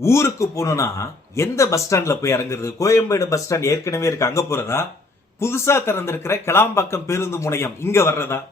ஊருக்கு போகணும்னா எந்த பஸ் ஸ்டாண்ட்ல போய் இறங்குறது? கோயம்பேடு பஸ் ஸ்டாண்ட் ஏற்கனவே இருக்கு. அங்க போறதா? புதுசா திறந்திருக்கிற கிளாம்பாக்கம் பேருந்து முனையம் இங்க வர்றதா?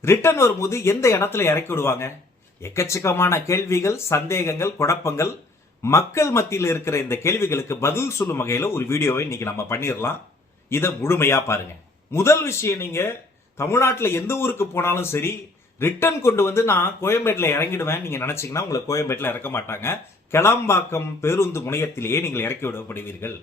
ரிட்டர்ன் வரும்போது எந்த இடத்துல இறக்கி விடுவாங்க? எக்கச்சக்கமான கேள்விகள் சந்தேகங்கள் குழப்பங்கள். மக்கள் மத்தியில் இருக்கிற இந்த கேள்விகளுக்கு பதில் சொல்லும் வகையில் ஒரு வீடியோவை இன்னைக்கு நம்ம பண்ணிடலாம். இதை முழுமையா பாருங்க. முதல் விஷயம் நீங்க தமிழ்நாட்டில் எந்த ஊருக்கு போனாலும் சரி ரிட்டர்ன் கொண்டு வந்து நான் கோயம்பேட்டில் இறங்கிடுவேன். நீங்க நினைச்சீங்கன்னா உங்களை கோயம்பேட்டில் இறக்க மாட்டாங்க. கிளாம்பாக்கம் பேருந்து முனையத்திலேயே நீங்கள் இறக்கி விடப்படுவீர்கள்.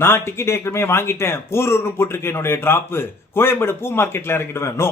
நான் டிக்கெட் ஏற்கனவே வாங்கிட்டேன். பூரூர்னு போட்டிருக்கேன் என்னுடைய டிராப்பு கோயம்பேடு பூ மார்க்கெட்டில் இறக்கிடுவேன். நோ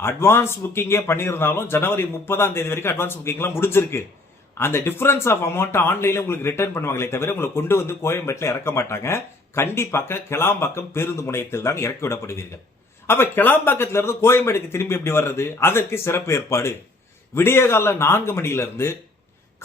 அட்வான்ஸ் புக்கிங்கே பண்ணியிருந்தாலும் ஜனவரி முப்பதாம் தேதி வரைக்கும் அட்வான்ஸ் புக்கிங்லாம் முடிஞ்சிருக்கு. அந்த டிஃபரன்ஸ் ஆஃப் அமௌண்ட் ஆன்லைனில் உங்களுக்கு ரிட்டர்ன் பண்ணுவாங்களே தவிர உங்களை கொண்டு வந்து கோயம்பேட்டில் இறக்க மாட்டாங்க. கண்டிப்பாக கிளாம்பாக்கம் பேருந்து முனையத்தில் தான் இறக்கி விடப்படுவீர்கள். அப்போ கிளாம்பாக்கத்திலிருந்து கோயம்பேடுக்கு திரும்பி எப்படி வர்றது? அதற்கு சிறப்பு ஏற்பாடு. விடியகால நான்கு மணியிலிருந்து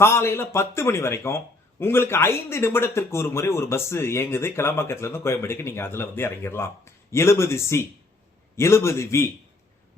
காலையில் பத்து மணி வரைக்கும் உங்களுக்கு ஐந்து நிமிடத்திற்கு ஒரு முறை ஒரு பஸ் இயங்குது. கிளம்பாக்கத்துலேருந்து கோயம்பேடுக்கு நீங்கள் அதில் வந்து இறங்கிடலாம். எழுபது சி எழுபது வி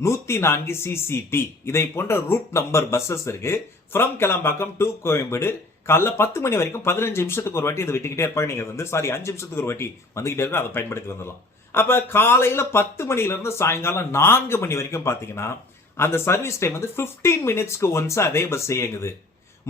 நூற்றி நான்கு சிசிடி இதை போன்ற ரூட் நம்பர் பஸ்ஸஸ் இருக்கு. ஃப்ரம் கிளம்பாக்கம் டு கோயம்பேடு காலைல பத்து மணி வரைக்கும் பதினஞ்சு நிமிஷத்துக்கு ஒரு வாட்டி இதை விட்டுக்கிட்டே இருப்பாங்க. நீங்கள் வந்து சாரி அஞ்சு நிமிஷத்துக்கு ஒரு வாட்டி வந்துக்கிட்டே இருக்கும் அதை பயன்படுத்தி வந்துடலாம். அப்போ காலையில் பத்து மணிலேருந்து சாயங்காலம் நான்கு மணி வரைக்கும் பார்த்தீங்கன்னா அந்த சர்வீஸ் டைம் வந்து 15 மினிட்ஸ்க்கு ஒன்ஸ் அதே பஸ் இயங்குது.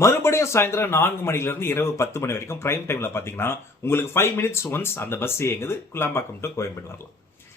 மறுபடியும் சாயந்தரம் நான்கு மணிலேருந்து இரவு பத்து மணி வரைக்கும் பிரைம் டைமில் பார்த்தீங்கன்னா உங்களுக்கு ஃபைவ் மினிட்ஸ் ஒன்ஸ் அந்த பஸ் இயங்குது. குலாம்பாக்கம் டு கோயம்பேடு வரலாம்.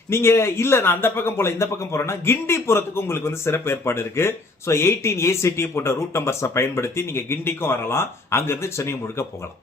நீங்கள் இல்லை நான் அந்த பக்கம் போல இந்த பக்கம் போகிறேன்னா கிண்டி போறதுக்கு உங்களுக்கு வந்து சிறப்பு ஏற்பாடு இருக்குது ஸோ எயிட்டீன் ஏசிடி போன்ற ரூட் நம்பர்ஸை பயன்படுத்தி நீங்கள் கிண்டிக்கும் வரலாம். அங்கேருந்து சென்னை முழுக்க போகலாம்.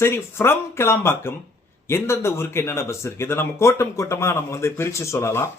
சரி ஃப்ரம் கிளாம்பாக்கம் எந்தெந்த ஊருக்கு என்னென்ன பஸ் இருக்குது இதை நம்ம கோட்டம் கூட்டமாக நம்ம வந்து பிரித்து சொல்லலாம்.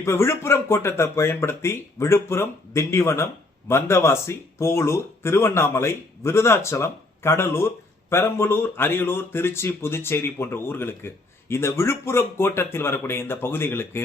இப்போ விழுப்புரம் கோட்டத்தை பயன்படுத்தி விழுப்புரம் திண்டிவனம் வந்தவாசி போலூர் திருவண்ணாமலை விருதாச்சலம் கடலூர் பெரம்பலூர் அரியலூர் திருச்சி புதுச்சேரி போன்ற ஊர்களுக்கு. இந்த விழுப்புரம் கோட்டத்தில் வரக்கூடிய இந்த பகுதிகளுக்கு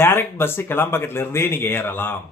டைரக்ட் பஸ் கிளம்பக்கத்துல இருந்தே நீங்க ஏறலாம்.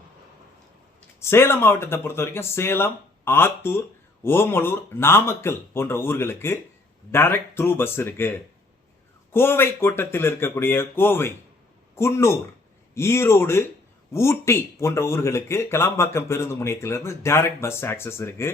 சேலம் மாவட்டத்தை பொறுத்த வரைக்கும் சேலம் ஆத்தூர் ஓமலூர் நாமக்கல் போன்ற ஊர்களுக்கு டைரக்ட் த்ரூ பஸ் இருக்கு. கோவை கோட்டத்தில் இருக்கக்கூடிய கோவை குன்னூர் ஈரோடு ஊட்டி போன்ற ஊர்களுக்கு கிளாம்பாக்கம் பேருந்து முனையத்திலிருந்து டைரக்ட் பஸ் ஆக்சஸ் இருக்கு.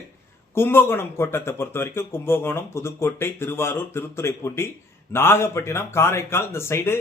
கும்பகோணம் கோட்டத்தை பொறுத்த வரைக்கும் கும்பகோணம் புதுக்கோட்டை திருவாரூர் திருத்துறைப்பூண்டி நாகப்பட்டினம் காரைக்கால் இந்த சைடு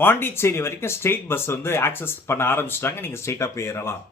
பாண்டிச்சேரி வரைக்கும் ஸ்டேட் பஸ் வந்து ஆக்சஸ் பண்ண ஆரம்பிச்சிட்டாங்க. நீங்க ஸ்ட்ரெயிட்டாக போய் ஏறலாம்.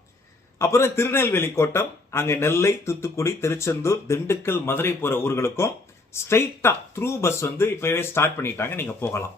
அப்புறம் திருநெல்வேலி கோட்டம் அங்க நெல்லை தூத்துக்குடி திருச்செந்தூர் திண்டுக்கல் மதுரை போற ஊர்களுக்கும் ஸ்ட்ரெயிட்டாக த்ரூ பஸ் வந்து இப்பவே ஸ்டார்ட் பண்ணிட்டாங்க. நீங்க போகலாம்.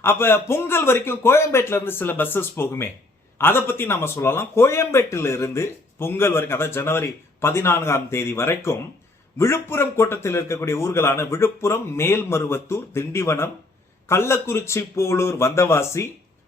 அப்ப பொங்கல் வரைக்கும் கோயம்பேட்டில் இருந்து சில பஸ்ஸஸ் போகுமே. அதை பத்தி நம்ம சொல்லலாம். கோயம்பேட்டில் இருந்து பொங்கல் வரைக்கும் அதாவது ஜனவரி பதினான்காம் தேதி வரைக்கும் விழுப்புரம் கோட்டத்தில் இருக்கக்கூடிய ஊர்களான விழுப்புரம் மேல்மருவத்தூர் திண்டிவனம் கள்ளக்குறிச்சி போலூர் வந்தவாசி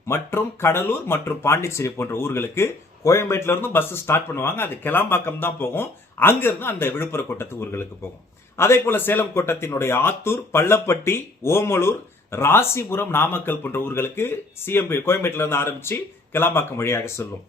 மற்றும் கடலூர் மற்றும் பாண்டிச்சேரி போன்ற ஊர்களுக்கு கோயம்பேட்டில இருந்து பஸ் ஸ்டார்ட் பண்ணுவாங்க. அது கிளாம்பாக்கம் தான் போகும். அங்கிருந்து அந்த விழுப்புரம் கோட்டத்து ஊர்களுக்கு போகும். அதே போல சேலம் கோட்டத்தினுடைய ஆத்தூர் பள்ளப்பட்டி ஓமலூர் ராசிபுரம் நாமக்கல் போன்ற ஊர்களுக்கு சிஎம்பி கோயம்பேட்டில இருந்து ஆரம்பிச்சு கிளாம்பாக்கம் வழியாக செல்லும்.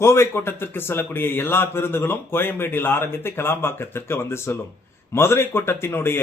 கோவை கோட்டத்திற்கு செல்லக்கூடிய எல்லா பேருந்துகளும் கோயம்பேட்டில் ஆரம்பித்து கிளாம்பாக்கத்திற்கு வந்து செல்லும். மதுரை கோட்டத்தினுடைய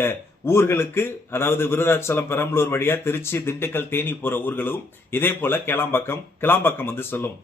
ஊர்களுக்கு அதாவது விருதாச்சலம் பெரம்பலூர் வழியா திருச்சி திண்டுக்கல் தேனி போற ஊர்களும் இதே போல கிளாம்பாக்கம் கிளாம்பாக்கம் வந்து செல்லும்.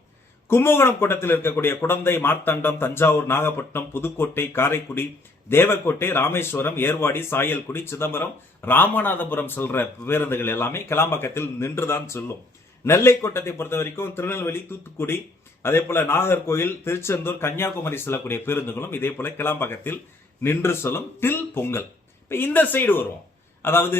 கும்பகோணம் கோட்டத்தில் இருக்கக்கூடிய குடந்தை மார்த்தாண்டம் தஞ்சாவூர் நாகப்பட்டினம் புதுக்கோட்டை காரைக்குடி தேவக்கோட்டை ராமேஸ்வரம் ஏர்வாடி சாயல்குடி சிதம்பரம் ராமநாதபுரம் செல்ற பேருந்துகள் எல்லாமே கிளாம்பாக்கத்தில் நின்றுதான் செல்லும். நெல்லை கோட்டத்தை பொறுத்த வரைக்கும் திருநெல்வேலி தூத்துக்குடி அதே போல நாகர்கோயில் திருச்செந்தூர் கன்னியாகுமரி செல்லக்கூடிய பேருந்துகளும் இதே போல கிளாம்பாக்கத்தில் நின்று செல்லும் தில் பொங்கல். இப்ப இந்த சைடு வருவோம். அதாவது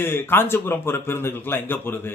காஞ்சிபுரம் போற பேருந்துகளுக்கெல்லாம் எங்க போறது?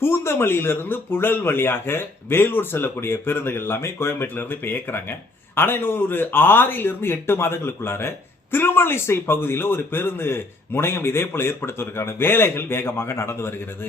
பூந்தமல்லியிலிருந்து புழல் வழியாக வேலூர் செல்லக்கூடிய பேருந்துகள் எல்லாமே கோயம்பேட்டில இருந்து இப்ப இயக்குறாங்க. ஆனா இன்னும் ஒரு ஆறிலிருந்து இருந்து எட்டு மாதங்களுக்குள்ளார திருமலிசை பகுதியில் ஒரு பேருந்து முனையம் இதே போல ஏற்படுத்துவதற்கான வேலைகள் வேகமாக நடந்து வருகிறது.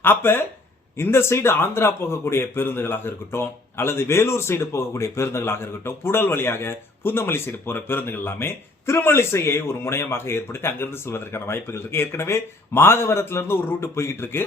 அப்ப இந்த சைடு ஆந்திரா போகக்கூடிய பேருந்துகளாக இருக்கட்டும் அல்லது வேலூர் சைடு போகக்கூடிய பேருந்துகளாக இருக்கட்டும் புடல் வழியாக புந்தமல்லி சைடு போற பேருந்துகள் எல்லாமே திருமலிசையை ஒரு முனையமாக ஏற்படுத்தி அங்கிருந்து செல்வதற்கான வாய்ப்புகள் இருக்கு. ஏற்கனவே மாதவரத்துல இருந்து ஒரு ரூட்டு போய்கிட்டு இருக்கு.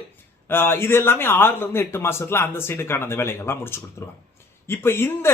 இது எல்லாமே ஆறுல இருந்து எட்டு மாசத்துல அந்த சைடுக்கான அந்த வேலைகள்லாம் முடிச்சு கொடுத்துருவாங்க. இப்ப இந்த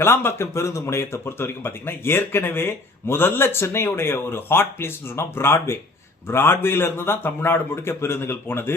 கிளாம்பாக்கம் பேருந்து முனையத்தை பொறுத்த வரைக்கும் பாத்தீங்கன்னா ஏற்கனவே முதல்ல சென்னையுடைய ஒரு ஹாட் பிளேஸ் சொன்னா பிராட்வே பிராட்வேல இருந்து தான் தமிழ்நாடு முழுக்க பேருந்துகள் போனது.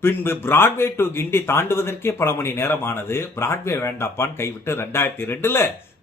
பின்பு பிராட்வே டு கிண்டி தாண்டுவதற்கே பல மணி நேரம் ஆனது பிராட்வே வேண்டாப்பான்னு கைவிட்டு ரெண்டாயிரத்தி ரெண்டுல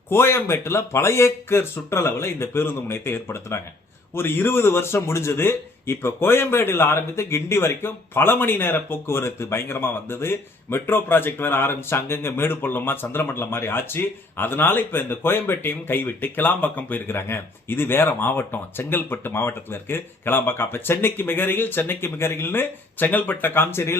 கோயம்பேட்டுல பல ஏக்கர் சுற்றளவுல இந்த பேருந்து முனையத்தை ஏற்படுத்தினாங்க. ஒரு இருபது வருஷம் முடிஞ்சது. இப்ப கோயம்பேடில் ஆரம்பித்து கிண்டி வரைக்கும் பல மணி நேர போக்குவரத்து பயங்கரமா வந்தது. மெட்ரோ ப்ராஜெக்ட் வேற ஆரம்பிச்சு அங்கங்க மேடு பள்ளமா சந்திரமண்டலம் மாதிரி ஆச்சு. அதனால இப்ப இந்த கோயம்பேட்டையும் கைவிட்டு கிளாம்பாக்கம் போயிருக்கிறாங்க. இது வேற மாவட்டம் செங்கல்பட்டு மாவட்டத்துல இருக்கு. கிளாம்பாக்கம். அப்ப சென்னைக்கு மிகரில் சென்னைக்கு மிகரில்னு செங்கல்பட்டை காமிச்சு ரியல்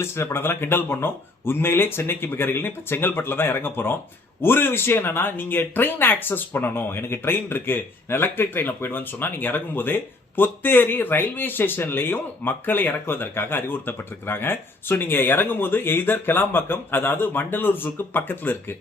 எஸ்டேட் படத்தெல்லாம் கிண்டல் பண்ணோம். உண்மையிலே சென்னைக்கு மிகரில்னு இப்ப செங்கல்பட்டுல தான் இறங்க போறோம். ஒரு விஷயம் என்னன்னா நீங்க ட்ரெயின் ஆக்சஸ் பண்ணணும். எனக்கு ட்ரெயின் இருக்கு. எலக்ட்ரிக் ட்ரெயின்ல போயிடுவேன்னு சொன்னா நீங்க இறங்கும் போதே பொத்தேரி ரயில்வே ஸ்டேஷன்லையும் மக்களை இறக்குவதற்காக அறிவுறுத்தப்பட்டிருக்கிறாங்க. ஸோ நீங்க இறங்கும் போது எய்தர் கிளாம்பாக்கம் அதாவது வண்டலூர் ஜூக்கு பக்கத்தில் இருக்கு.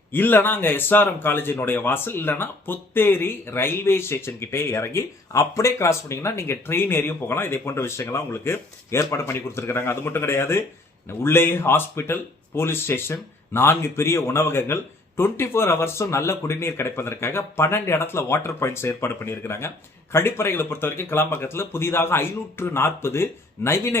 இல்லைனா அங்கே எஸ்ஆர்எம் காலேஜினுடைய வாசல் இல்லைனா பொத்தேரி ரயில்வே ஸ்டேஷன் கிட்டே இறங்கி அப்படியே கிராஸ் பண்ணீங்கன்னா நீங்க ட்ரெயின் ஏறியும் போகலாம். இதே போன்ற விஷயங்கள்லாம் உங்களுக்கு ஏற்பாடு பண்ணி கொடுத்துருக்குறாங்க. அது மட்டும் கிடையாது உள்ளே ஹாஸ்பிட்டல் போலீஸ் ஸ்டேஷன் நான்கு பெரிய உணவகங்கள் டுவெண்ட்டி ஃபோர் ஹவர்ஸும் நல்ல குடிநீர் கிடைப்பதற்காக பன்னெண்டு இடத்துல வாட்டர் பாயிண்ட்ஸ் ஏற்பாடு பண்ணியிருக்கிறாங்க. கழிப்பறைகளை பொறுத்த வரைக்கும் கிளம்பக்கத்தில் புதிதாக ஐநூற்று நாற்பது நவீன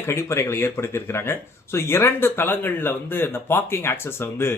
கழிப்பறைகளை ஏற்படுத்தியிருக்கிறாங்க. ஸோ இரண்டு தளங்களில் வந்து இந்த பார்க்கிங் ஆக்சஸை வந்து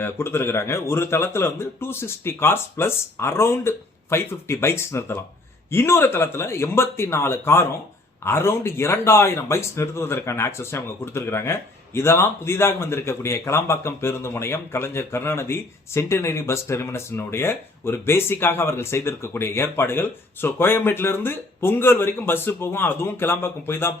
கொடுத்துருக்குறாங்க. ஒரு தளத்தில் வந்து two sixty cars plus around five fifty bikes நிறுத்தலாம். இன்னொரு தளத்தில் எண்பத்தி நாலு காரும் அரௌண்ட் இரண்டாயிரம் பைக்ஸ் நிறுத்துவதற்கான ஆக்சஸை அவங்க கொடுத்துருக்குறாங்க. இதெல்லாம் புதிதாக வந்திருக்கக்கூடிய கிளாம்பாக்கம் பேருந்து முனையம் கலைஞர் கருணாநிதி சென்டினரி பஸ் டெர்மினஸினுடைய ஒரு பேசிக்காக அவர்கள் செய்திருக்கக்கூடிய ஏற்பாடுகள். ஸோ கோயம்பேட்டிலிருந்து பொங்கல் வரைக்கும் பஸ் போகும். அதுவும் கிளாம்பாக்கம் போய் தான்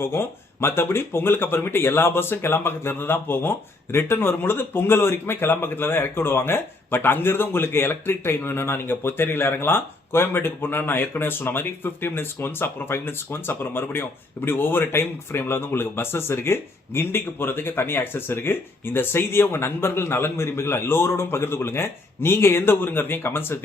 போகும். மற்றபடி பொங்கலுக்கு அப்புறமேட்டு எல்லா பஸ்ஸும் கிளாம்பாக்கத்துல இருந்து தான் போகும். ரிட்டர்ன் வரும்பொழுது பொங்கல் வரைக்குமே கிளாம்பாக்கத்துல தான் இறக்கி விடுவாங்க. பட் அங்கிருந்து உங்களுக்கு எலக்ட்ரிக் ட்ரெயின் வேணும்னா நீங்க பொத்தேரியில் இறங்கலாம். கோயம்பேட்டுக்கு போனா நான் ஏற்கனவே சொன்ன மாதிரி 15 மினிட்ஸ்க்கு ஒன்ஸ் அப்புறம் ஃபைவ் மினிட்ஸ்க்கு ஒன்ஸ் அப்புறம் மறுபடியும் இப்படி ஒவ்வொரு டைம் ஃப்ரேம்ல வந்து உங்களுக்கு பஸ்ஸஸ் இருக்கு கிண்டிக்கு போறதுக்கு தனி ஆக்சஸ் இருக்கு. இந்த செய்தியை உங்க நண்பர்கள் நலன் விரும்பிகள் எல்லோரோடும் பகிர்ந்து கொள்ளுங்க. நீங்க எந்த ஊருங்கிறதையும் கமெண்ட்ஸ்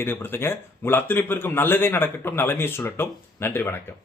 தெரியப்படுத்துங்க. உங்கள் அத்தனை பேருக்கும் நல்லதே நடக்கட்டும் நலமே சொல்லட்டும். நன்றி வணக்கம்.